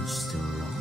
Mr. Ron.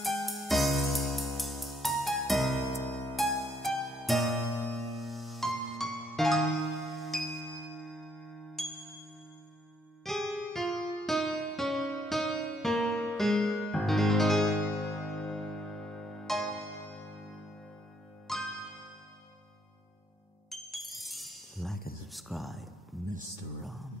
Like and subscribe, Mr. Ron.